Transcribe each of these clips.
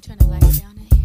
turn the lights down in?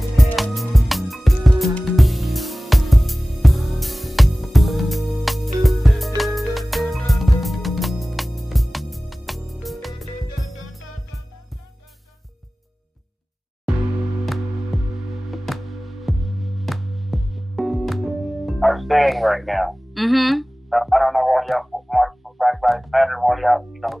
Now. Mm-hmm. Now, I don't know why y'all march for Black Lives Matter, why y'all, you know,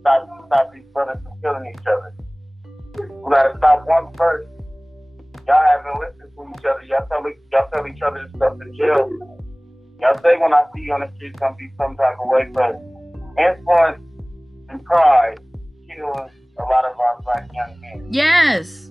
stop, stop these brothers from killing each other. We gotta stop one first. Y'all haven't listened to each other. Y'all tell, y'all tell each other this stuff in jail. Y'all say when I see you on the street, it's gonna be some type of way, but influence and pride kills a lot of our black young men. Yes.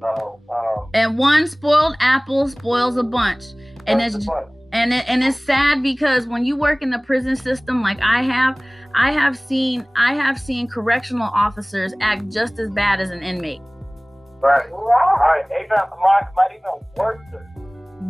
So, um, And one spoiled apple spoils a bunch. And that's it's the point. And it, and it's sad because when you work in the prison system like I have, I have seen I have seen correctional officers act just as bad as an inmate. Right. Right. Even might, might even worse.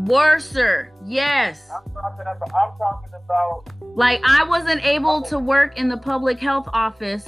Worser, yes. I'm talking about. I'm talking about. Like I wasn't able to work in the public health office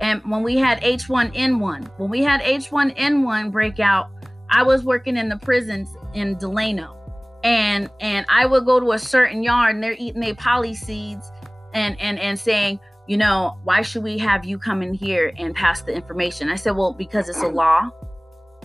and when we had H1N1. When we had H1N1 breakout, I was working in the prisons in Delano. And and I would go to a certain yard and they're eating their poly seeds and and and saying, you know, why should we have you come in here and pass the information? I said, well, because it's a law.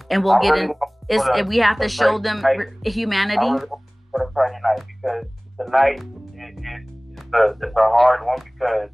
and we'll I get really in. It's put a- we have to show them night- re- I humanity. really want to put a Friday night because tonight it, it, it's, a, it's a hard one because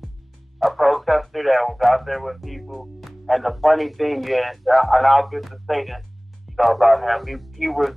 a protester that was out there with people, and the funny thing is, and I'll get to say this, you know, about him. He, he was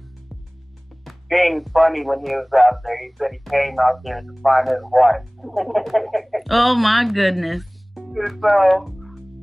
being funny when he was out there. He said he came out there to find his wife. Oh my goodness. And so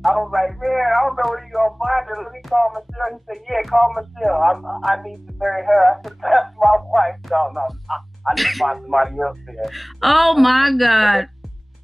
I was like, man, I don't know where you gonna find her. Let me call Michelle. He said, yeah, call Michelle. I'm, I need to marry her. I said, that's my wife. No, no, I, I need to find somebody else there. Oh my God.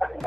and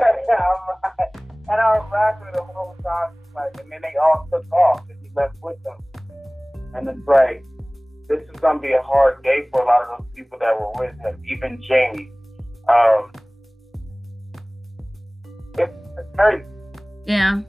I was laughing the whole time. Like, and then they all took off, and he left with them. And it's like, this is gonna be a hard day for a lot of those people that were with him, even Jamie. Um, it's, it's crazy. Yeah.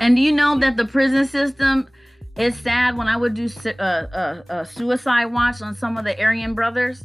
And do you know that the prison system is sad when I would do a uh, uh, uh, suicide watch on some of the Aryan brothers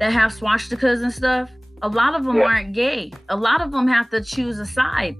that have swastikas and stuff? A lot of them Yeah. aren't gay. A lot of them have to choose a side.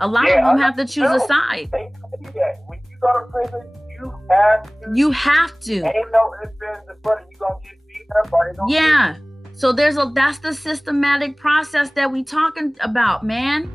A lot Yeah, of them have to choose a side. They tell you that when you go to prison, you have to. You have to. Ain't no ifs, ands, or buts. You gonna get beat up or Yeah. So there's a that's the systematic process that we talking about, man.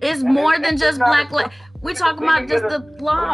It's And more it's- than it's just black. Li- we talking about just a- the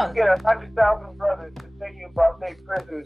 you get a hundred thousand brothers to tell you about their prison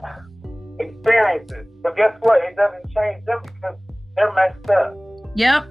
experiences, but guess what? It doesn't change them because they're messed up. Yep.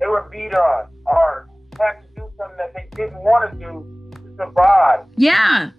They were beat on or had to do something that they didn't want to do survive. Yeah.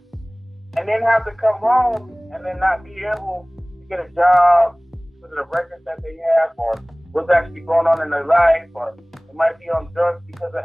and then have to come home and then not be able to get a job because of the records that they have or what's actually going on in their life or it might be on drugs because of,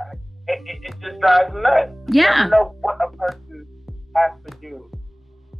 it, it, it just drives nuts. You Yeah. never know what a person has to do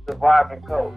to survive and cope.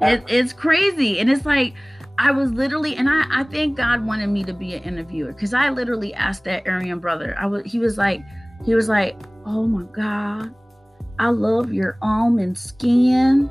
It, it's crazy. And it's like, I was literally, and I, I think God wanted me to be an interviewer because I literally asked that Aryan brother. I was, he was like, he was like, oh my God, I love your almond skin.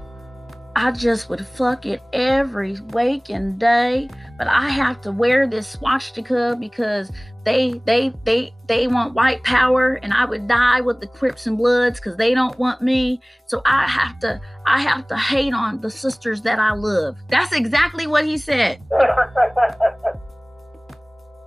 I just would fuck it every waking day, but I have to wear this swastika because they they they they want white power, and I would die with the Crips and Bloods because they don't want me. So I have to I have to hate on the sisters that I love. That's exactly what he said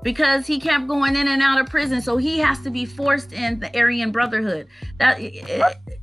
because he kept going in and out of prison, so he has to be forced in the Aryan Brotherhood. That it,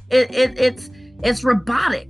it, it it's it's robotic.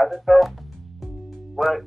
I just hope what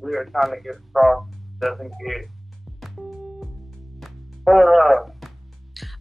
we are trying to get across doesn't get.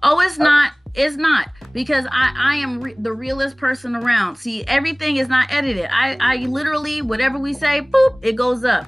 Oh, it's not. It's not because I I am re- the realest person around. See, everything is not edited. I I literally whatever we say, boop, it goes up.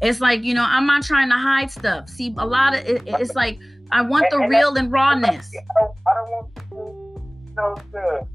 It's like you know I'm not trying to hide stuff. See, a lot of it, it's like I want the And- and real and rawness. I don't, I don't want people, you know, to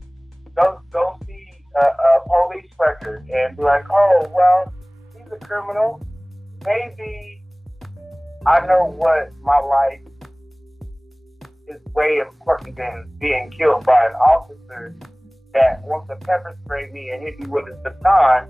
go go see a, a police record and be like, oh, well, he's a criminal. Maybe I know what my life is way important than being killed by an officer that wants to pepper spray me and hit me with a baton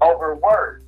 over words.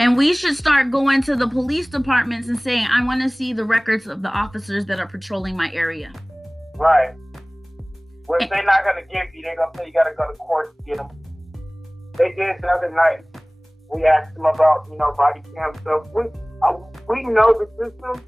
And we should start going to the police departments and saying, I want to see the records of the officers that are patrolling my area. Right. Well, if they're not gonna give you, they're gonna say you gotta go to court to get them. They did the other night. We asked them about, you know, body cam stuff. We uh, we know the system,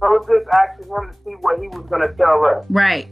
so we're just asking him to see what he was gonna tell us. Right.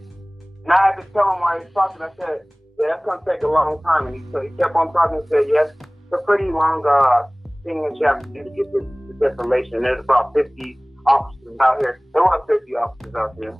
And I had to tell him while he was talking. I said, "Yeah, that's gonna take a long time." And he, so he kept on talking and said, "Yes, it's a pretty long uh, thing that you have to get this, this information." There's about 50 officers out here. There were 50 officers out here.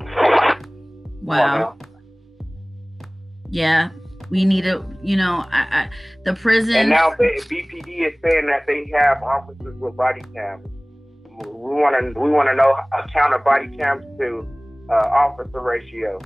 Wow. Yeah. We need to, you know, I, I the prison. And now they, BPD is saying that they have officers with body cams. We want to we want to know a count of body cams to uh, officer ratio.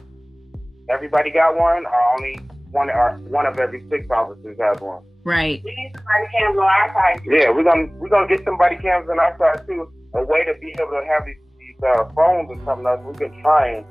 Everybody got one, or only one or one of every six officers has one. Right. We need some body cams on our side. Yeah, we're gonna we're gonna get somebody cams on our side too. A way to be able to have these, these uh, phones or something else. We've been trying.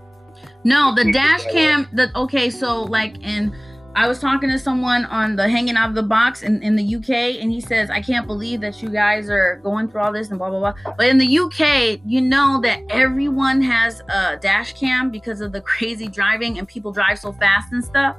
No, the dash cam. The okay, so like in. I was talking to someone on the hanging out of the box in, in the UK, and he says, I can't believe that you guys are going through all this and blah, blah, blah. But in the UK, you know that everyone has a dash cam because of the crazy driving and people drive so fast and stuff.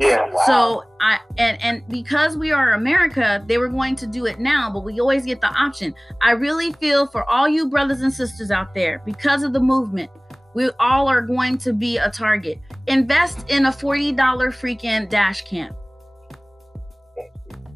Yeah. Wow. So I and and because we are America, they were going to do it now, but we always get the option. I really feel for all you brothers and sisters out there, because of the movement, we all are going to be a target. Invest in a $40 freaking dash cam.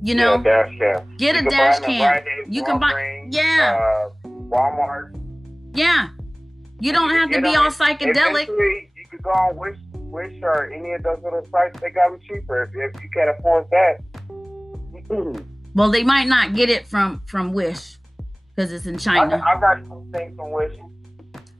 You know, yeah, dash cam. get You a dash cam. You can buy- yeah. Uh, Walmart. Yeah. You don't have to be know, all psychedelic. You could go on Wish, Wish or any of those little sites. They got them cheaper if, if you can't afford that. Well, they might not get it from from Wish because it's in China. I got some things from Wish.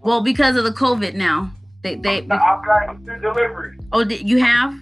Well, because of the COVID now. They they No, I got it through delivery. Oh, did you have?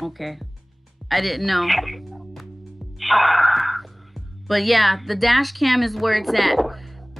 Okay. I didn't know. But yeah, the dash cam is where it's at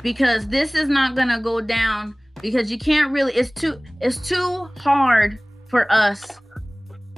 because this is not going to go down because you can't really it's too it's too hard for us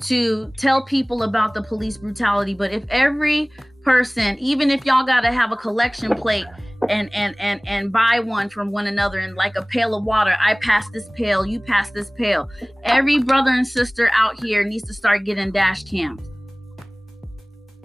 to tell people about the police brutality, but if every person, even if y'all got to have a collection plate and and and and buy one from one another and like a pail of water, I pass this pail, you pass this pail. Every brother and sister out here needs to start getting dash cams.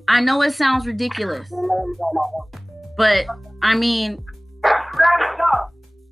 I know it sounds ridiculous, but I mean,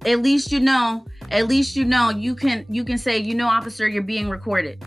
at least you know, at least you know you can you can say, you know, officer, you're being recorded.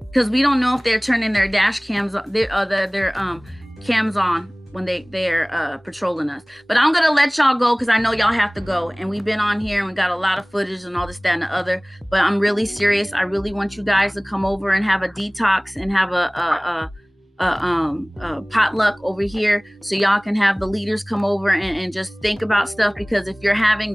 Because we don't know if they're turning their dash cams, on- their uh, their, um cams on when they they're uh, patrolling us. But I'm gonna let y'all go because I know y'all have to go, and we've been on here and we got a lot of footage and all this, that, and the other. But I'm really serious. I really want you guys to come over and have a detox and have a a, a, a um potluck over here, so y'all can have the leaders come over and, and just think about stuff. Because if you're having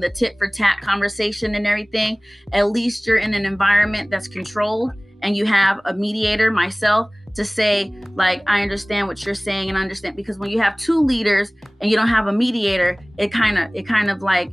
the tit for tat conversation and everything, at least you're in an environment that's controlled and you have a mediator, myself, to say like I understand what you're saying and understand because when you have two leaders and you don't have a mediator, it kind of it kind of like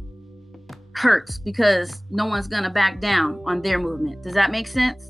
hurts because no one's gonna back down on their movement. Does that make sense?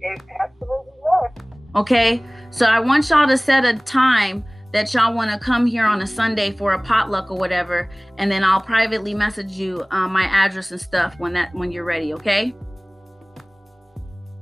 It absolutely was. Okay, so I want y'all to set a time that y'all want to come here on a Sunday for a potluck or whatever, and then I'll privately message you uh, my address and stuff when that when you're ready. Okay.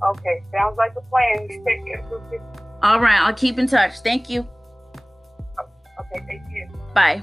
Okay, sounds like a plan. Take care. All right, I'll keep in touch. Thank you. Okay, thank you. Bye.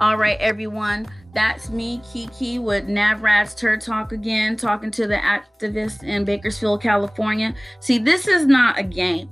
All right, everyone. That's me, Kiki, with Navrat's Turd Talk again, talking to the activists in Bakersfield, California. See, this is not a game.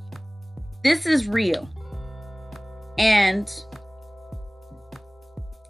This is real. And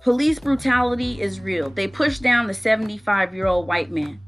police brutality is real. They push down the 75 year old white man.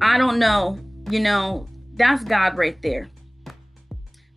I don't know. You know, that's God right there.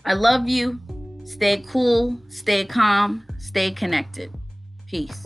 I love you. Stay cool, stay calm, stay connected. Peace.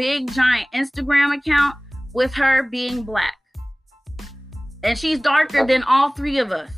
Big giant Instagram account with her being black, and she's darker than all three of us.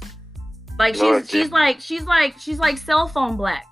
Like Lord she's she's like she's like she's like cell phone black.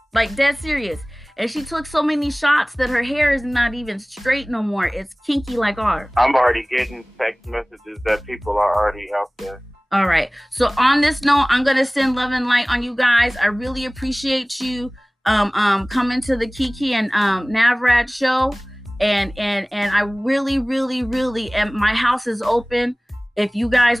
Like dead serious. And she took so many shots that her hair is not even straight no more. It's kinky like ours. I'm already getting text messages that people are already out there. All right. So on this note, I'm gonna send love and light on you guys. I really appreciate you um um coming to the Kiki and um Navrad show. And and and I really, really, really am my house is open. If you guys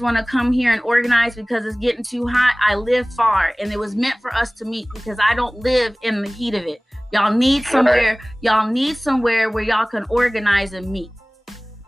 want to come here and organize because it's getting too hot, I live far and it was meant for us to meet because I don't live in the heat of it. Y'all need somewhere, y'all need somewhere where y'all can organize and meet.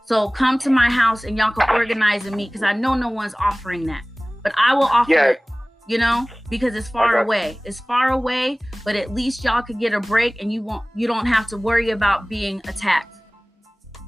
So come to my house and y'all can organize and meet because I know no one's offering that. But I will offer Yeah. it, you know, because it's far away. It's far away, but at least y'all could get a break and you won't you don't have to worry about being attacked.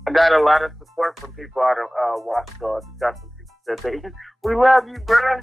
I got a lot of support from people out of uh, Washington. I got some people that they, we love you, bruh.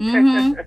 hmm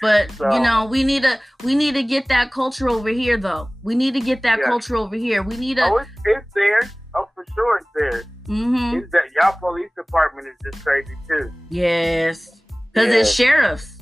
But So- you know, we need to we need to get that culture over here though. We need to get that Yeah. culture over here. We need to oh, it's, it's there. Oh, for sure, it's there. hmm It's that y'all police department is just crazy too. Yes. Because Yeah. it's sheriffs.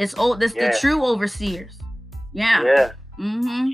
It's old that's Yeah. the true overseers. Yeah. Yeah. Mm-hmm.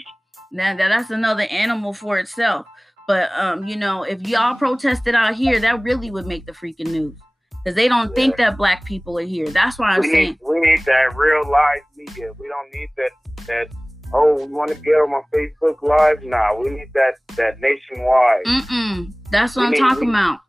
That, that that's another animal for itself. But um, you know, if y'all protested out here, that really would make the freaking news. Because they don't think that black people are here. That's why I'm we saying need, we need that real live media. We don't need that that oh we want to get on my Facebook live. Nah, we need that that nationwide. mm-mm. That's what We I'm need- talking we- about.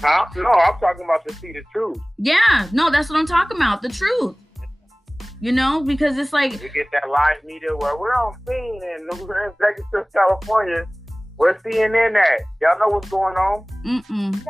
Huh? No, I'm talking about to see the truth. Yeah, no, that's what I'm talking about. The truth. You know, because it's like We get that live media where we're on scene and we're in Bakersfield, California. Where CNN at? Y'all know what's going on, mm-mm.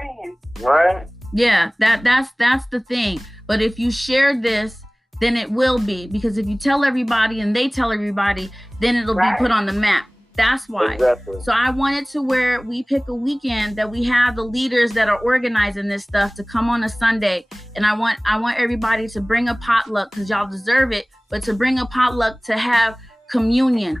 right? Yeah, that that's that's the thing. But if you share this, then it will be because if you tell everybody and they tell everybody, then it'll Right. be put on the map. That's why. Exactly. So I wanted to where we pick a weekend that we have the leaders that are organizing this stuff to come on a Sunday, and I want I want everybody to bring a potluck because y'all deserve it, but to bring a potluck to have communion,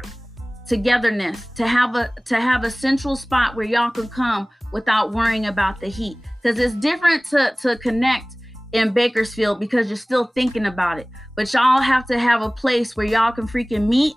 togetherness, to have a to have a central spot where y'all can come without worrying about the heat, because it's different to to connect in Bakersfield because you're still thinking about it, but y'all have to have a place where y'all can freaking meet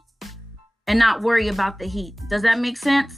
and not worry about the heat. Does that make sense?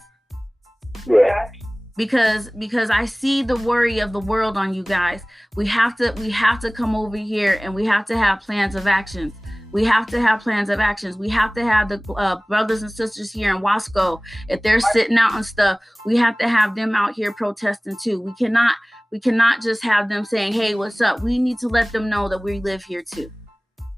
Yeah. because because I see the worry of the world on you guys. We have to we have to come over here and we have to have plans of actions. We have to have plans of actions. We have to have the uh, brothers and sisters here in Wasco. If they're sitting out and stuff, we have to have them out here protesting too. We cannot we cannot just have them saying, "Hey, what's up?" We need to let them know that we live here too.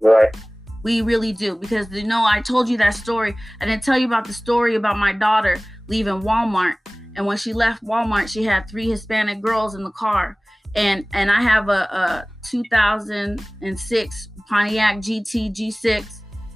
Right. We really do because you know I told you that story. I didn't tell you about the story about my daughter leaving Walmart, and when she left Walmart, she had three Hispanic girls in the car, and and I have a, a 2006 Pontiac GT G6.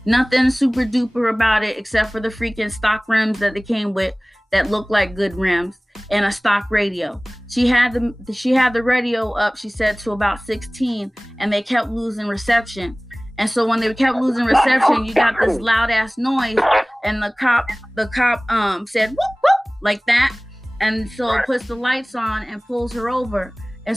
Nothing super duper about it except for the freaking stock rims that they came with that looked like good rims and a stock radio. She had the she had the radio up. She said to about 16, and they kept losing reception. And so when they kept losing reception, you got this loud ass noise, and the cop the cop um said whoop whoop like that, and so it puts the lights on and pulls her over. And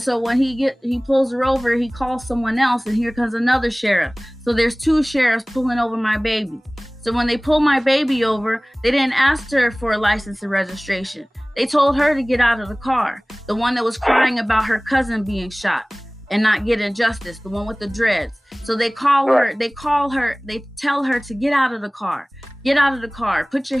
so when he get he pulls her over, he calls someone else, and here comes another sheriff. So there's two sheriffs pulling over my baby. So when they pull my baby over, they didn't ask her for a license and registration. They told her to get out of the car. The one that was crying about her cousin being shot and not getting justice, the one with the dreads. So they call her, they call her, they tell her to get out of the car. Get out of the car. Put your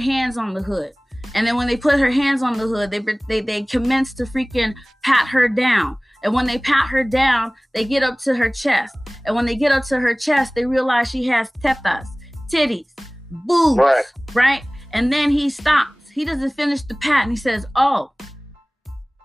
hands on the hood. And then when they put her hands on the hood, they they they commence to freaking pat her down. And when they pat her down, they get up to her chest. And when they get up to her chest, they realize she has tetas, titties, boobs, Right. right? And then he stops. He doesn't finish the pat and he says, Oh,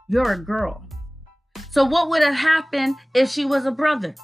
you're a girl. So what would have happened if she was a brother?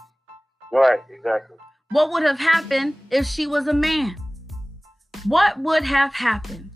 Right. Exactly. What would have happened if she was a man? What would have happened?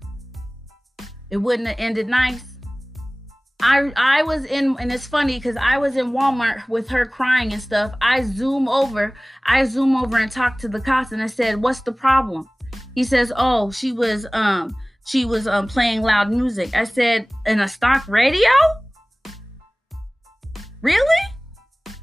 It wouldn't have ended nice. I I was in and it's funny because I was in Walmart with her crying and stuff. I zoom over, I zoom over and talk to the cops and I said, What's the problem? He says, Oh, she was um she was um playing loud music. I said, in a stock radio? Really?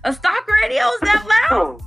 A stock radio is that loud?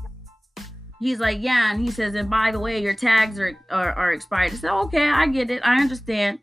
He's like, yeah, and he says, and by the way, your tags are are, are expired. I said, okay, I get it. I understand.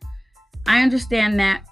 I understand that.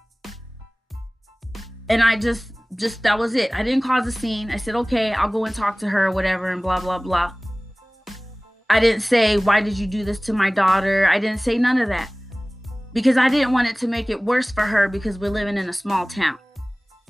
And I just just that was it. I didn't cause a scene. I said, okay, I'll go and talk to her, whatever, and blah blah blah. I didn't say, why did you do this to my daughter? I didn't say none of that. Because I didn't want it to make it worse for her because we're living in a small town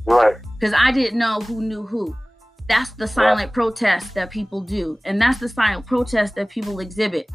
Right. because I didn't know who knew who. That's the silent protest that people do, and that's the silent protest that people exhibit.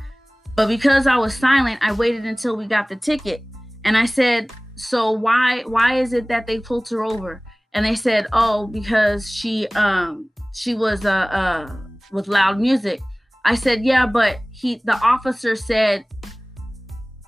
But because I was silent, I waited until we got the ticket, and I said, "So why why is it that they pulled her over?" And they said, "Oh, because she um she was uh uh with loud music." I said, "Yeah, but he the officer said,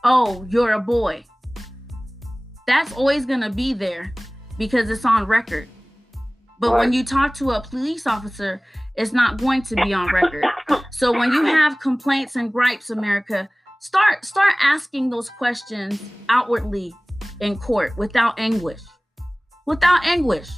"Oh, you're a boy." That's always gonna be there because it's on record. But when you talk to a police officer, it's not going to be on record. So when you have complaints and gripes, America, start start asking those questions outwardly in court without anguish. Without anguish.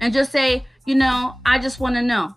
And just say, you know, I just want to know.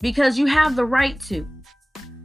Because you have the right to.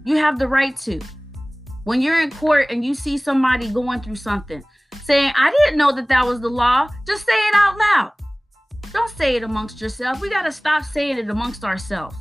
You have the right to. When you're in court and you see somebody going through something, saying, I didn't know that that was the law. Just say it out loud. Don't say it amongst yourself. We got to stop saying it amongst ourselves.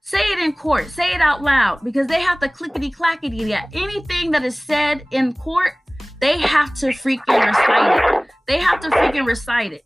Say it in court. Say it out loud because they have to clickety clackety that. Anything that is said in court, they have to freaking recite it. They have to freaking recite it.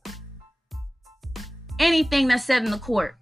Anything that's said in the court.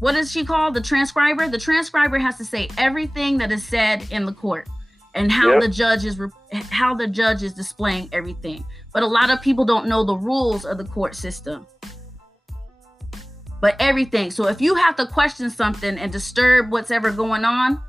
What is she called? The transcriber? The transcriber has to say everything that is said in the court and how Yep. the judge is re- how the judge is displaying everything. But a lot of people don't know the rules of the court system. But everything. So if you have to question something and disturb what's ever going on,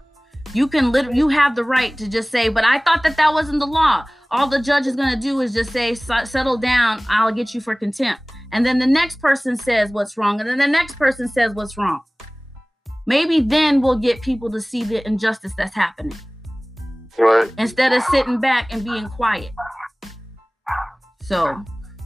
you can literally you have the right to just say, "But I thought that that wasn't the law." All the judge is going to do is just say, "Settle down. I'll get you for contempt." And then the next person says what's wrong, and then the next person says what's wrong. Maybe then we'll get people to see the injustice that's happening Right. instead of sitting back and being quiet. So,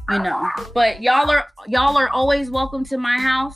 you know, but y'all are y'all are always welcome to my house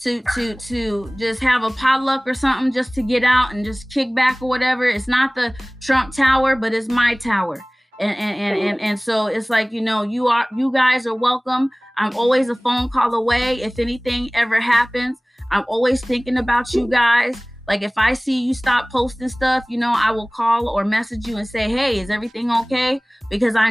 to to to just have a potluck or something just to get out and just kick back or whatever. It's not the Trump Tower, but it's my tower. And and and and, and so it's like, you know, you are you guys are welcome. I'm always a phone call away if anything ever happens. I'm always thinking about you guys. Like if I see you stop posting stuff, you know, I will call or message you and say, "Hey, is everything okay?" Because I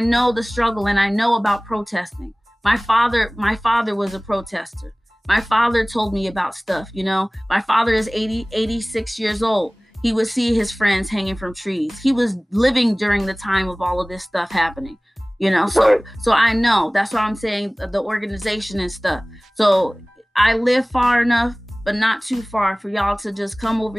know the struggle and I know about protesting. My father, my father was a protester. My father told me about stuff, you know. My father is 80 86 years old. He would see his friends hanging from trees. He was living during the time of all of this stuff happening. You know, so Right. so I know. That's why I'm saying the organization and stuff. So I live far enough but not too far for y'all to just come over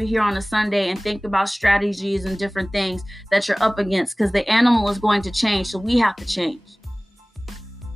here on a Sunday and think about strategies and different things that you're up against because the animal is going to change. So we have to change.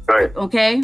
Right. Okay.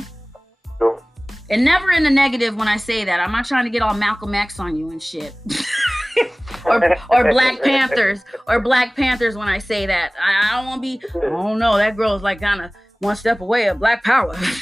Sure. And never in the negative when I say that. I'm not trying to get all Malcolm X on you and shit. or, or Black Panthers or Black Panthers when I say that. I, I don't want to be, oh no, that girl is like kind of one step away of Black Power. they,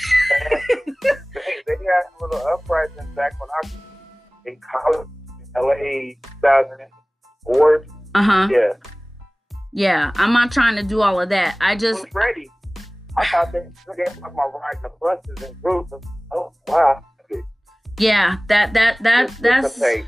they had a little uprising back when I was in college, LA 2004. uh huh. Yeah, Yeah. I'm not trying to do all of that. I I just, was ready. I thought they they about riding the buses and groups. Oh wow, yeah, that, that, that, It's that's. a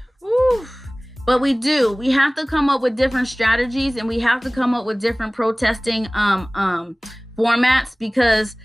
But we do. We have to come up with different strategies and we have to come up with different protesting um um formats because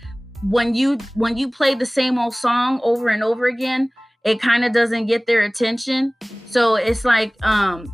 when you when you play the same old song over and over again, it kind of doesn't get their attention. So it's like um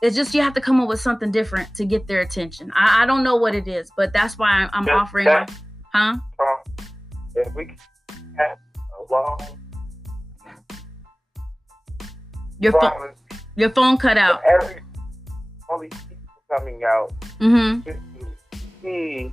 it's just you have to come up with something different to get their attention. I, I don't know what it is, but that's why I'm, I'm That- offering that- huh? Um, if we have a long Your phone your phone cut out. every all these people coming out Mhm. see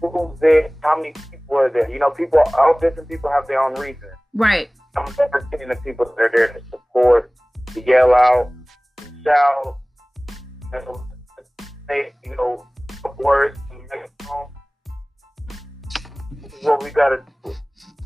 who's there, how many people are there. You know, people, all different people have their own reasons. Right. I'm never seeing the people that are there to support, to yell out, to shout, you know, say, you know, words to the megaphone. This is what we gotta do.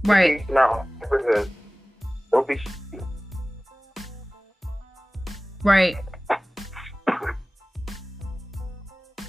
Right. Now, neighborhood. Don't be Right.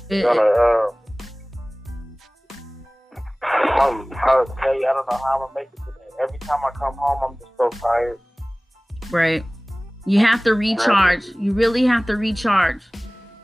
It- gonna, uh, um, how to tell you, I don't know how I'm gonna make it today. Every time I come home, I'm just so tired. Right. You have to recharge. You really have to recharge.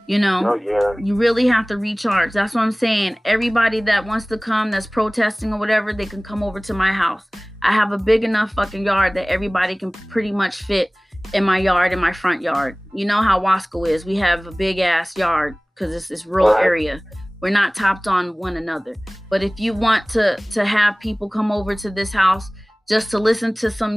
You know, Oh, yeah. you really have to recharge. That's what I'm saying. Everybody that wants to come that's protesting or whatever, they can come over to my house. I have a big enough fucking yard that everybody can pretty much fit in my yard, in my front yard. You know how Wasco is. We have a big ass yard because it's this rural Right. area. We're not topped on one another. But if you want to to have people come over to this house just to listen to some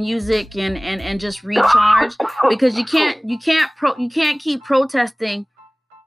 music and and and just recharge because you can't you can't pro you can't keep protesting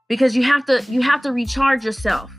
because you have to you have to recharge yourself.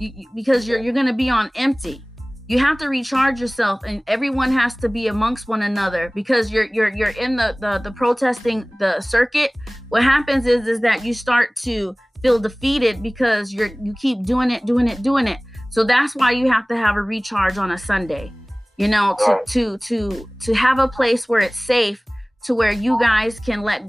You, you- because you're you're going to be on empty. You have to recharge yourself and everyone has to be amongst one another because you're you're you're in the the, the protesting the circuit. What happens is is that you start to feel defeated because you're you keep doing it doing it doing it. So that's why you have to have a recharge on a sunday you know to Right. to to to have a place where it's safe to where you guys can let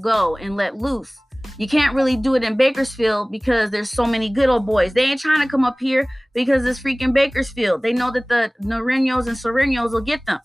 go and let loose You can't really do it in Bakersfield because there's so many good old boys. They ain't trying to come up here because it's freaking Bakersfield. They know that the Norteños and Sureños will get them.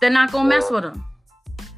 They're not gonna mess with them.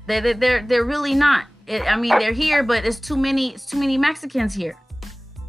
They, they they're they're really not. It, I mean, they're here, but it's too many. It's too many Mexicans here.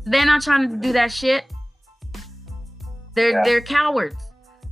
They're not trying to do that shit. They're Yeah. they're cowards.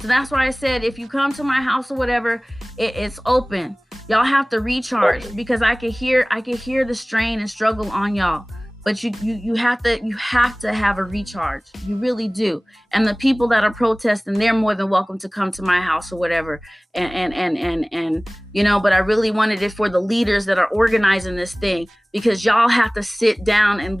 So that's why I said if you come to my house or whatever, it, it's open. Y'all have to recharge because I could hear I could hear the strain and struggle on y'all. But you you you have to you have to have a recharge. You really do. And the people that are protesting, they're more than welcome to come to my house or whatever. And and and and and you know, but I really wanted it for the leaders that are organizing this thing because y'all have to sit down and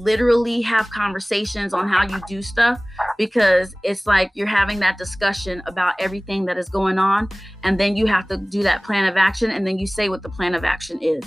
literally have conversations on how you do stuff because it's like you're having that discussion about everything that is going on and then you have to do that plan of action and then you say what the plan of action is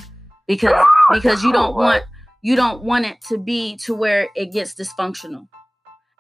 because because you don't want you don't want it to be to where it gets dysfunctional.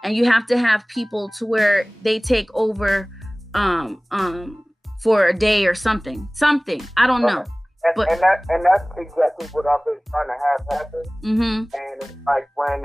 And you have to have people to where they take over um um for a day or something something i don't know. And, But- and that and that's exactly what I've been trying to have happen. mm-hmm. And it's like when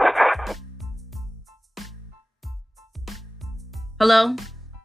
hello?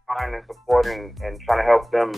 Trying and supporting and trying to help them,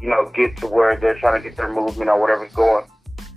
you know, get to where they're trying to get their movement or whatever's going.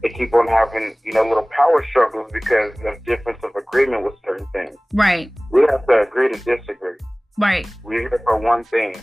They keep on having, you know, little power struggles because of difference of agreement with certain things. right We have to agree to disagree. right We're here for one thing.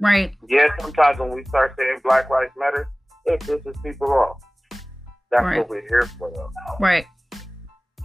right Yeah, sometimes when we start saying Black Lives Matter, it pisses people off. That's Right. what we're here for, though. right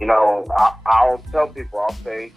You know, I, I'll tell people, I'll say,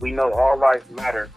we know all lives matter,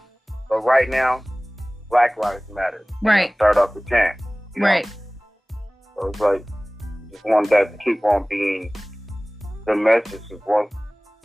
but right now, Black Lives Matter. Right. Start off the chant. you know? right So it's like, just want that to keep on being the message. Is Once,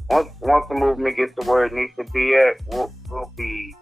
once, once the movement gets to where it needs to be at, we'll, we'll be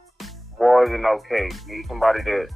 more than okay. Need somebody to,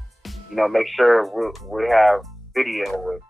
you know, make sure we we have video with,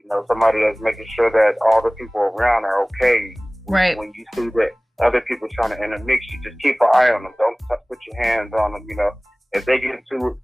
you know, somebody that's making sure that all the people around are okay. Right. When you see that other people trying to intermix, you just keep an eye on them. Don't put your hands on them. You know, if they get too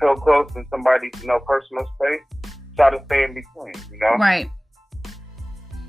too close in somebody's, you know, personal space, try to stay in between. You know. Right.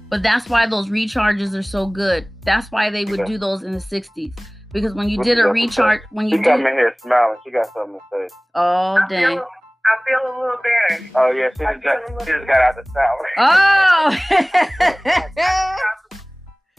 But that's why those recharges are so good. That's why they would Yeah. do those in the 60s. Because when you did a got to say? recharge, when you She come did, in here smiling. She got something to say. oh, I dang. feel, I feel a little better. Oh yeah, she just got, she just got out of the shower. Oh!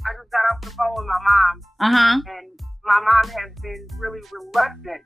I just got off the phone with my mom, uh huh. and my mom has been really reluctant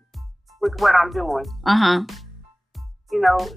with what I'm doing. Uh huh. You know,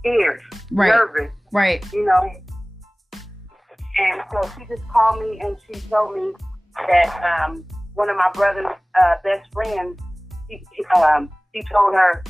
scared, Right. nervous. Right. You know. And so she just called me and she told me that um, one of my brother's uh, best friends, he, he, um, he told her,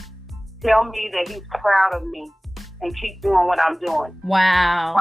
"Tell me that he's proud of me and keep doing what I'm doing." Wow.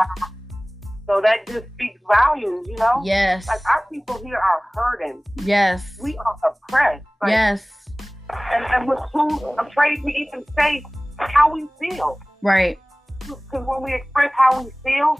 So that just speaks volumes, you know. Yes. Like our people here are hurting. Yes. We are oppressed. Like, Yes. And, and we're too afraid to even say how we feel. Right. Because when we express how we feel,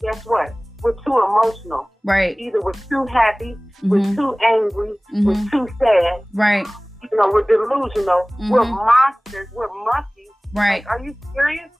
guess what? We're too emotional. Right. Either we're too happy, we're Mhm. too angry, we're Mhm. too sad. Right. You know, we're delusional. We're Mhm. monsters. We're monkeys. Right. Like, are you serious?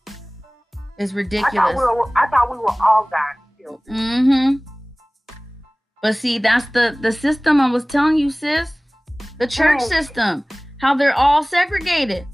It's I thought ridiculous. we were. I thought we were all God's children. Mm-hmm. But see, that's the the system I was telling you, sis. The church Mm. system. How they're all segregated.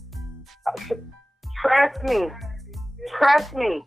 Trust me. Trust me.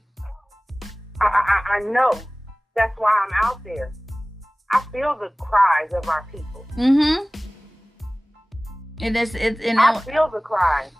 I, I, I know. That's why I'm out there. I feel the cries of our people. Mm-hmm. And it's it's and I I, feel the cries.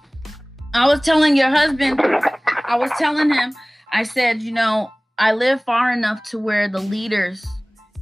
I was telling your husband, I was telling him, I said, you know, I live far enough to where the leaders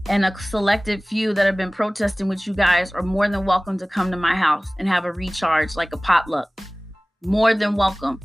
and a selected few that have been protesting with you guys are more than welcome to come to my house and have a recharge like a potluck. More than welcome.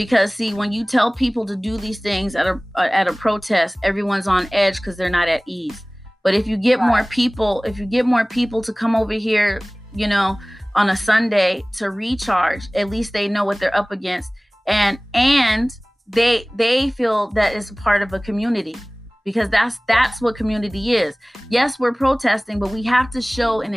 Because see, when you tell people to do these things at a uh, at a protest, everyone's on edge because they're not at ease. But if you get more people, if you get more people to come over here, you know, on a Sunday to recharge, at least they know what they're up against, and and they they feel that it's a part of a community because that's that's what community is. Yes, we're protesting, but we have to show and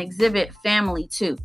exhibit family too.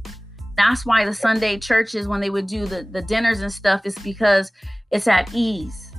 That's why the Sunday churches, when they would do the, the dinners and stuff, is because it's at ease.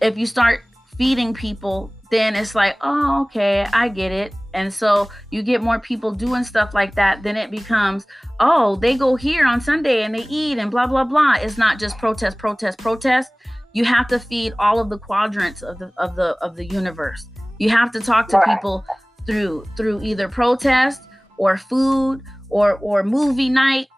If you start feeding people then it's like, oh, okay, I get it. And so you get more people doing stuff like that, then it becomes, oh, they go here on Sunday and they eat and blah blah blah. It's not just protest, protest, protest. You have to feed all of the quadrants of the of the of the universe. You have to talk to people through through either protest or food or or movie night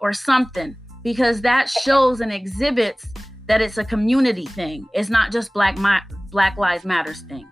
or something because that shows and exhibits that it's a community thing. It's not just black my Black Lives Matters thing.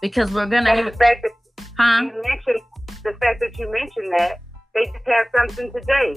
Because we're gonna And the fact that huh? you mentioned the fact that you mentioned that they just had something today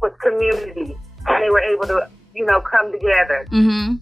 with community, and they were able to, you know, come together. Mm-hmm.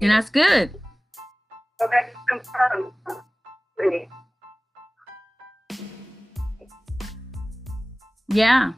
And that's good. So confirmed. Yeah.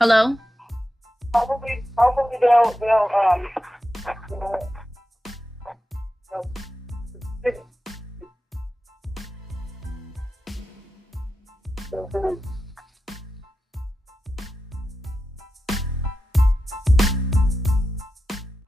Hello? Hopefully, hopefully they'll they'll um. You know, they'll-